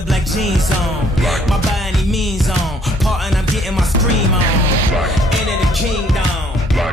the black jeans on. My body means on. Part and I'm getting my scream on. Into the kingdom.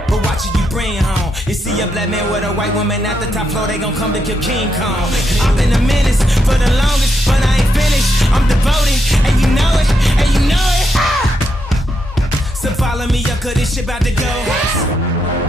But watch it, you bring home. You see a black man with a white woman at the top floor, they gon' come to kill King Kong. I've been a menace for the longest, but I ain't finished. I'm devoted, and you know it, and you know it. Ah! So follow me up, cause this shit about to go.